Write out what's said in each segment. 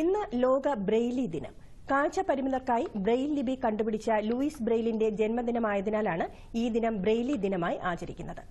ഇന്ന് ലോക ബ്രെയിലി ദിനം. കാഴ്ച പരിമിതർക്കായി ബ്രെയിൽ ലിപി കണ്ടുപിടിച്ച ലൂയിസ് ബ്രെയിലിന്റെ ജന്മദിനമായതിനാലാണ് ഈ ദിനം ബ്രെയിലി ദിനമായി ആചരിക്കുന്നത്.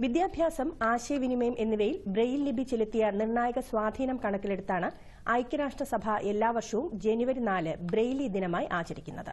വിദ്യാഭ്യാസം ആശയവിനിമയം എന്നിവയിൽ ബ്രെയിൽ ലിപി ചെലുത്തിയ നിർണായക സ്വാധീനം കണക്കിലെടുത്താണ് ഐക്യരാഷ്ട്രസഭ എല്ലാ വർഷവും ജനുവരി നാല് ബ്രെയിലി ദിനമായി ആചരിക്കുന്നത്.